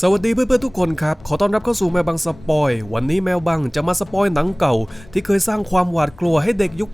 สวัสดีเพื่อนๆทุกคนครับ ขอต้อนรับเข้าสู่แมวบังสปอย วันนี้แมวบังจะมาสปอยหนังเก่า ที่เคยสร้างความหวาดกลัวให้เด็กยุค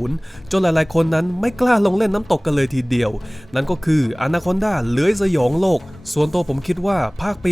90 จนหลายๆคนนั้นไม่กล้าลงเล่นน้ำตกกันเลยทีเดียว นั่นก็คืออนาคอนดาเลื้อยสยองโลก ส่วนตัวผมคิดว่าภาคปี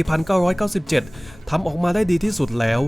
1997 ทำออกมาได้ดีที่สุดแล้ว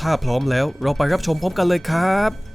ถ้าพร้อมแล้วเราไปรับชมพร้อมกันเลยครับ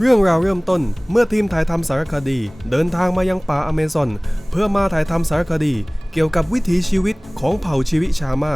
เรื่องราวเริ่มต้นเมื่อทีมถ่ายทำสารคดี เดินทางมายังป่าอเมซอน เพื่อมาถ่ายทำสารคดี เกี่ยวกับวิถีชีวิตของเผ่าชีวิชามา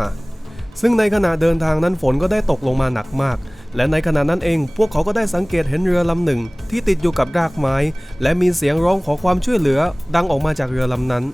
ซึ่งในขณะเดินทางนั้นฝนก็ได้ตกลงมาหนักมาก และในขณะนั้นเองพวกเขาก็ได้สังเกตเห็นเรือลำหนึ่ง ที่ติดอยู่กับรากไม้ และมีเสียงร้องขอความช่วยเหลือ ดังออกมาจากเรือลำนั้น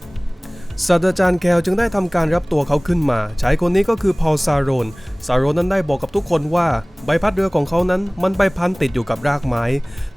ศาสตราจารย์แคลจึงได้ทำการรับตัวเขาขึ้นมา ชายคนนี้ก็คือพอลซาโรน ซาโรนนั้นได้บอกกับทุกคนว่า ใบพัดเรือของเขานั้นมันใบพันติดอยู่กับรากไม้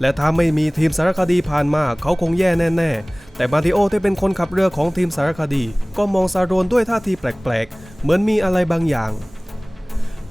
และถ้าไม่มีทีมสารคดีผ่านมาเขาคงแย่แน่ๆ แต่มาติโอที่เป็นคนขับเรือของทีมสารคดี ก็มองซาโรนด้วยท่าทีแปลกๆ เหมือนมีอะไรบางอย่าง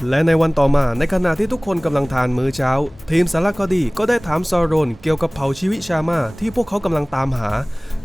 และในวันต่อมาในขณะที่ทุกคนกำลังทานมื้อเช้า ทีมสารคดีก็ได้ถามซารอนเกี่ยวกับเผ่าชีวิชามาที่พวกเขากำลังตามหา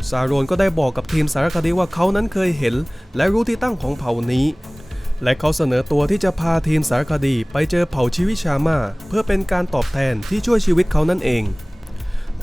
ซารอนก็ได้บอกกับทีมสารคดีว่าเขานั้นเคยเห็น และรู้ที่ตั้งของเผ่านี้ และเขาเสนอตัวที่จะพาทีมสารคดีไปเจอเผ่าชีวิชามาเพื่อเป็นการตอบแทนที่ช่วยชีวิตเขานั่นเอง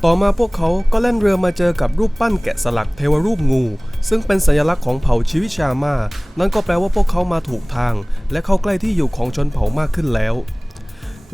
ต่อมาพวกเขาก็แล่นเรือมาเจอกับรูปปั้นแกะสลักเทวรูปงู ซึ่งเป็นสัญลักษณ์ของเผ่าชีวิชามา นั่นก็แปลว่าพวกเขามาถูกทาง และเข้าใกล้ที่อยู่ของชนเผ่ามากขึ้นแล้ว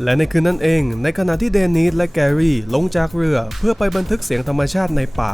และในคืนนั้นเอง ในขณะที่เดนิสและแกรี่ลงจากเรือเพื่อไปบันทึกเสียงธรรมชาติในป่า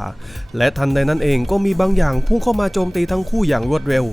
และทันใดนั้นเองก็มีบางอย่างพุ่งเข้ามาโจมตีทั้งคู่อย่างรวดเร็ว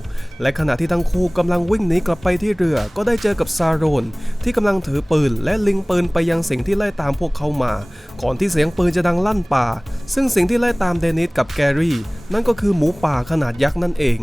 และขณะที่ทั้งคู่กำลังวิ่งหนีกลับไปที่เรือ ก็ได้เจอกับซาโรน ที่กำลังถือปืนและลิงปืนไปยังสิ่งที่ไล่ตามพวกเขามา ก่อนที่เสียงปืนจะดังลั่นป่า ซึ่งสิ่งที่ไล่ตามเดนิสกับแกรี่นั่นก็คือหมูป่าขนาดยักษ์นั่นเอง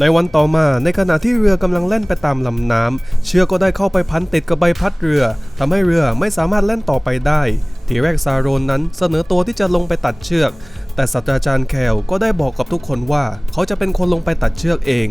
ในวันต่อมาในขณะที่เรือกำลังแล่นไปตามลำน้ำเชือกก็ได้เข้าไปพันติดกับใบพัดเรือทำให้เรือไม่สามารถแล่นต่อไปได้ทีแรกซาโรนนั้นเสนอตัวที่จะลงไปตัดเชือก แต่ศาสตราจารย์แคลก็ได้บอกกับทุกคนว่า เขาจะเป็นคนลงไปตัดเชือกเอง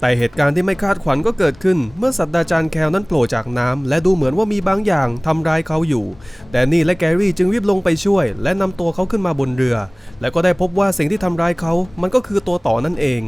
แต่เหตุการณ์ที่ไม่คาดฝันก็เกิดขึ้น เมื่อศาสตราจารย์แคลนั้นโผล่จากน้ำและดูเหมือนว่ามีบางอย่างทำร้ายเขาอยู่แต่นี่และแกรี่จึงรีบลงไปช่วย และนำตัวเขาขึ้นมาบนเรือ และก็ได้พบว่าสิ่งที่ทำร้ายเขา มันก็คือตัวต่อนั่นเอง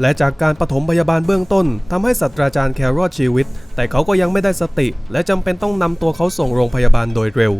และจากการปฐมพยาบาลเบื้องต้นทำให้ศาสตราจารย์แครรอดชีวิต แต่เขาก็ยังไม่ได้สติ และจำเป็นต้องนำตัวเขาส่งโรงพยาบาลโดยเร็ว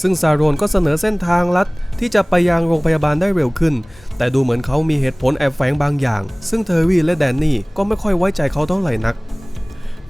ซึ่งซาโรนก็เสนอเส้นทางลัดที่จะไปยังโรงพยาบาลได้เร็วขึ้น แต่ดูเหมือนเขามีเหตุผลแอบแฝงบางอย่าง ซึ่งเทอร์รี่และแดนนี่ก็ไม่ค่อยไว้ใจเขาเท่าไหร่นัก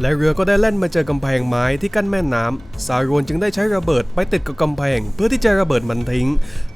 และเรือก็ได้แล่นมาเจอกำแพงไม้ที่กั้นแม่น้ำซารวนจึงได้ใช้ระเบิดไปติดกับกำแพง เพื่อที่จะระเบิดมันทิ้ง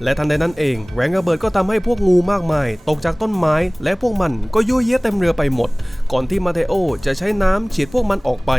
และทันใดนั้นเอง แรงระเบิดก็ทำให้พวกงูมากมาย ตกจากต้นไม้ และพวกมันก็ยั่วเยี้ยเต็มเรือไปหมด ก่อนที่มาเทโอจะใช้น้ำฉีดพวกมันออกไป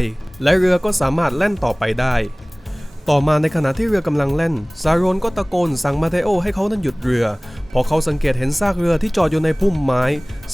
และเรือก็สามารถแล่นต่อไปได้ ต่อมาในขณะที่เรือกำลังแล่น ซาโรนก็ตะโกนสั่งมาเทโอให้เขานั้นหยุดเรือ พอเขาสังเกตเห็นซากเรือที่จอดอยู่ในพุ่มไม้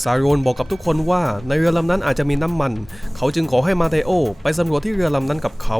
ซาโรนบอกกับทุกคนว่าในเรือลำนั้นอาจจะมีน้ำมัน เขาจึงขอให้มาเทโอไปสำรวจที่เรือลำนั้นกับเขา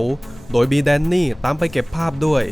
โดยมีแดนนี่ตามไปเก็บภาพด้วย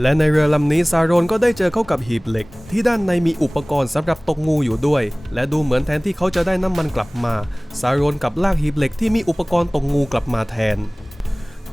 และในเรือลำนี้ซาโรนก็ได้เจอเข้ากับหีบเหล็ก ที่ด้านในมีอุปกรณ์สำหรับตกงูอยู่ด้วย และดูเหมือนแทนที่เขาจะได้น้ำมันกลับมา ซาโรนกลับลากหีบเหล็กที่มีอุปกรณ์ตกงูกลับมาแทน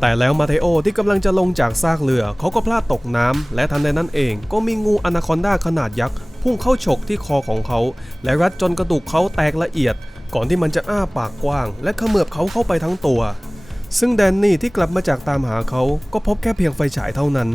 แต่แล้วมาเทโอที่กำลังจะลงจากซากเรือ เขาก็พลาดตกน้ำและทันใดนั้นเองก็มีงูอนาคอนดาขนาดยักษ์พุ่งเข้าฉกที่คอของเขา และรัดจนกระดูกเขาแตกละเอียด ก่อนที่มันจะอ้าปากกว้าง และเขมือบเขาเข้าไปทั้งตัว ซึ่งแดนนี่ที่กลับมาจากตามหาเขาก็พบแค่เพียงไฟฉายเท่านั้น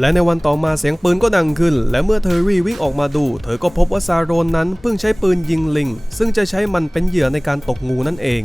และในวันต่อมาเสียงปืนก็ดังขึ้น และเมื่อเทอร์รี่วิ่งออกมาดู เธอก็พบว่าซาโรนนั้นเพิ่งใช้ปืนยิงลิง ซึ่งจะใช้มันเป็นเหยื่อในการตกงูนั่นเอง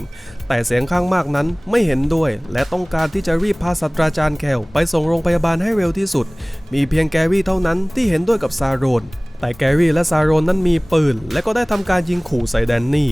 แต่เสียงข้างมากนั้นไม่เห็นด้วย และต้องการที่จะรีบพาศาสตราจารย์แคลไปส่งโรงพยาบาลให้เร็วที่สุด มีเพียงแกรี่เท่านั้นที่เห็นด้วยกับซาโรน แต่แกรี่และซาโรนนั้นมีปืน และก็ได้ทำการยิงขู่ใส่แดนนี่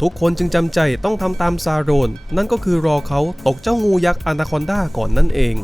ทุกคนจึงจำใจต้องทำตามซาโรน นั่นก็คือรอเขาตกเจ้างูยักษ์อนาคอนดาก่อนนั่นเอง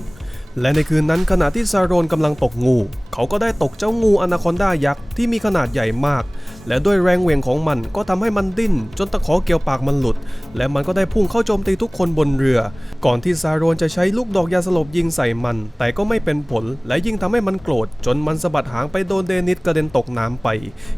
และในคืนนั้นขณะที่ซาโรนกำลังตกงู เขาก็ได้ตกเจ้างูอนาคอนดายักษ์ที่มีขนาดใหญ่มาก และด้วยแรงเหวี่ยงของมันก็ทำให้มันดิ้น จนตะขอเกี่ยวปากมันหลุด และมันก็ได้พุ่งเข้าโจมตีทุกคนบนเรือ ก่อนที่ซาโรนจะใช้ลูกดอกยาสลบยิงใส่มัน แต่ก็ไม่เป็นผล และยิ่งทำให้มันโกรธ จนมันสะบัดหางไปโดนเดนิสกระเด็นตกน้ำไป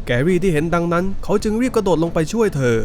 แกรี่ที่เห็นดังนั้น เขาจึงรีบกระโดดลงไปช่วยเธอ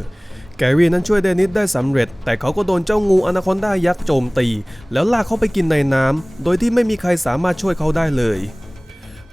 แกรี่นั้นช่วยเดนิสได้สำเร็จ แต่เขาก็โดนเจ้างูอนาคอนดายักษ์โจมตี แล้วลากเขาไปกินในน้ำโดยที่ไม่มีใครสามารถช่วยเขาได้เลย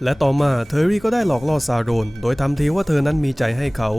และต่อมาเทอร์รี่ก็ได้หลอกล่อซาโรน โดยทำทีว่าเธอนั้นมีใจให้เขา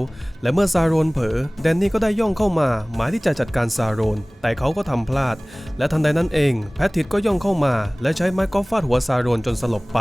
และเมื่อซาโรนเผลอแดนนี่ก็ได้ย่องเข้ามา หมายที่จะจัดการซาโรน แต่เขาก็ทำพลาด และทันใดนั้นเอง แพทริกก็ย่องเข้ามา และใช้ไม้กอล์ฟฟาดหัวซาโรนจนสลบไป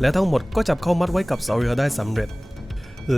และทั้งหมดก็จับเข้ามัดไว้กับเสาเรือได้สำเร็จ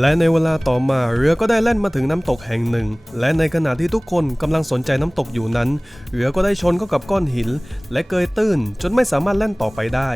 และในเวลาต่อมาเรือก็ได้แล่นมาถึงน้ำตกแห่งหนึ่ง และในขณะที่ทุกคนกำลังสนใจน้ำตกอยู่นั้น เรือก็ได้ชนเข้ากับก้อนหิน และเกยตื้นจนไม่สามารถแล่นต่อไปได้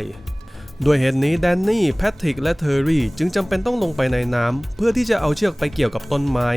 ด้วยเหตุนี้แดนนี่ แพทริก และเทอร์รี่จึงจำเป็นต้องลงไปในน้ำเพื่อที่จะเอาเชือกไปเกี่ยวกับต้นไม้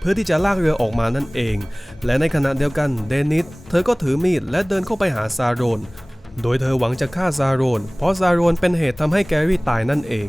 เพื่อที่จะลากเรือออกมานั่นเอง และในขณะเดียวกันเดนิสเธอก็ถือมีดและเดินเข้าไปหาซาโรน โดยเธอหวังจะฆ่าซาโรน เพราะซาโรนเป็นเหตุทำให้แกรี่ตายนั่นเอง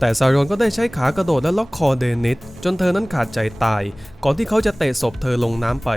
แต่ซาโรนก็ได้ใช้ขากระโดดและล็อกคอเดนิสจนเธอนั้นขาดใจตาย ก่อนที่เขาจะเตะศพเธอลงน้ำไป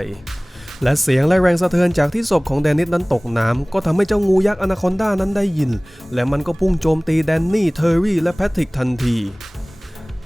และเสียงและแรงสะเทือนจากที่ศพของแดนนิสนั้นตกน้ำก็ทำให้เจ้างูยักษ์อนาคอนดานั้นได้ยิน และมันก็พุ่งโจมตีแดนนี่เทอร์รี่และแพทริกทันที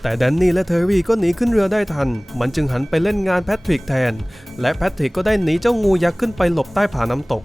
แต่แดนนี่และเทอร์รี่ก็หนีขึ้นเรือได้ทัน มันจึงหันไปเล่นงานแพทริกแทน และแพทริกก็ได้หนีเจ้างูยักษ์ขึ้นไปหลบใต้ผาน้ำตก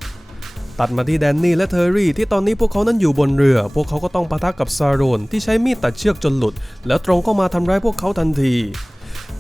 ตัดมาที่แดนนี่และเทอร์รี่ที่ตอนนี้พวกเขานั้นอยู่บนเรือ พวกเขาก็ต้องปะทะกับซาโรนที่ใช้มีดตัดเชือกจนหลุด แล้วตรงเข้ามาทำร้ายพวกเขาทันที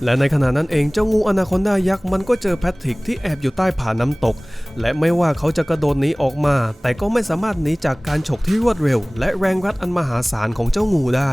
และในขณะนั้นเองเจ้างูอนาคอนดายักษ์มันก็เจอแพทริกที่แอบอยู่ใต้ผาน้ำตก และไม่ว่าเขาจะกระโดดหนีออกมา แต่ก็ไม่สามารถหนีจากการฉกที่รวดเร็ว และแรงรัดอันมหาศาลของเจ้างูได้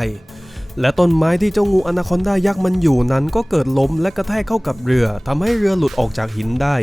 และต้นไม้ที่เจ้างูอนาคอนดายักษ์มันอยู่นั้นก็เกิดล้มและกระแทกเข้ากับเรือทำให้เรือหลุดออกจากหินได้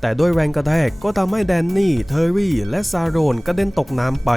แต่ด้วยแรงกระแทกก็ทำให้แดนนี่ เทอร์รี่ และซาโรนกระเด็นตกน้ำไป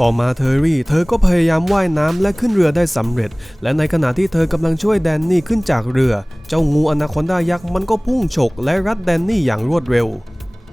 ต่อมาเทอร์รี่ เธอก็พยายามว่ายน้ำและขึ้นเรือได้สำเร็จ และในขณะที่เธอกำลังช่วยแดนนี่ขึ้นจากเรือ เจ้างูอนาคอนดายักษ์มันก็พุ่งฉกและรัดแดนนี่อย่างรวดเร็ว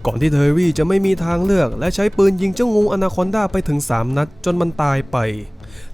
ก่อนที่เทอร์รี่จะไม่มีทางเลือก และใช้ปืนยิงเจ้างูอนาคอนดาไปถึง 3 นัดจนมันตายไป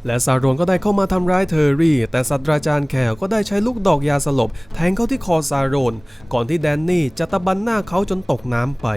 และซาโรนก็ได้เข้ามาทำร้ายเทอร์รี่ แต่ศาสตราจารย์แคลก็ได้ใช้ลูกดอกยาสลบ แทงเข้าที่คอซาโรนก่อนที่แดนนี่จะตะบันหน้าเขาจนตกน้ำไป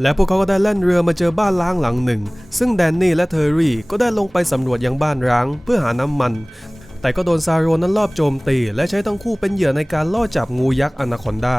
และพวกเขาก็ได้แล่นเรือมาเจอบ้านล้างหลังหนึ่ง ซึ่งแดนนี่และเทอร์รี่ก็ได้ลงไปสำรวจยังบ้านร้างเพื่อหาน้ำมัน แต่ก็โดนซาโรนนั้นลอบโจมตี และใช้ทั้งคู่เป็นเหยื่อในการล่อจับงูยักษ์อนาคอนดา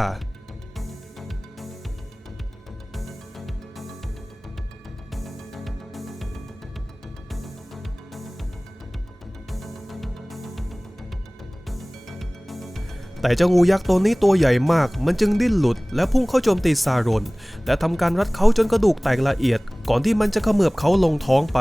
แต่เจ้างูยักษ์ตัวนี้ตัวใหญ่มาก มันจึงดิ้นหลุด และพุ่งเข้าโจมตีซาโรนและทำการรัดเขาจนกระดูกแตกละเอียด ก่อนที่มันจะเขมือบเขาลงท้องไป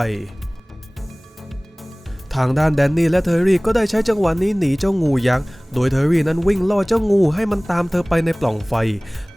ทางด้านแดนนี่และเทอรี่ก็ได้ใช้จังหวะนี้หนีเจ้างูยักษ์ โดยเทอร์รี่นั้นวิ่งล่อเจ้างูให้มันตามเธอไปในปล่องไฟ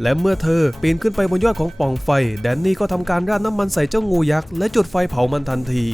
และเมื่อเธอปีนขึ้นไปบนยอดของปล่องไฟ แดนนี่ก็ทำการราดน้ำมันใส่เจ้างูยักษ์และจุดไฟเผามันทันที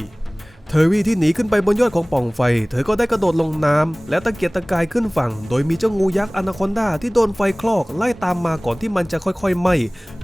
เทอร์รี่ที่หนีขึ้นไปบนยอดของป่องไฟ เธอก็ได้กระโดดลงน้ำและตะเกียกตะกายขึ้นฝั่ง โดยมีเจ้างูยักษ์อนาคอนดาที่โดนไฟคลอกไล่ตามมาก่อนที่มันจะค่อยๆไหม้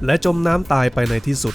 และจมน้ำตายไปในที่สุด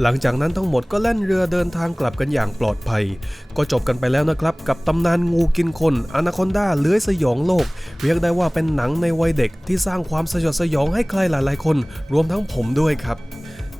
หลังจากนั้นทั้งหมดก็แล่นเรือเดินทางกลับกันอย่างปลอดภัย ก็จบกันไปแล้วนะครับ กับตำนานงูกินคนอนาคอนดาเลื้อยสยองโลก เรียกได้ว่าเป็นหนังในวัยเด็กที่สร้างความสยดสยองให้ใครหลายๆคน รวมทั้งผมด้วยครับ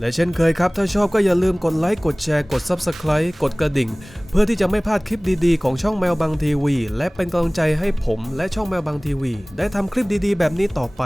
และเช่นเคยครับ ถ้าชอบก็อย่าลืมกดไลค์ กดแชร์ กด Subscribe กดกระดิ่ง เพื่อที่จะไม่พลาดคลิปดีๆ ของช่องแมวบางทีวี และเป็นกำลังใจให้ผมและช่องแมวบางทีวี ได้ทำคลิปดีๆ แบบนี้ต่อไป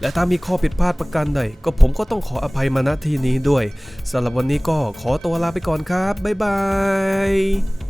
และถ้ามีข้อผิดพลาดประการใดก็ผมก็ต้องขออภัยมาณที่นี้ด้วยสำหรับวันนี้ก็ขอตัวลาไปก่อนครับบ๊ายบาย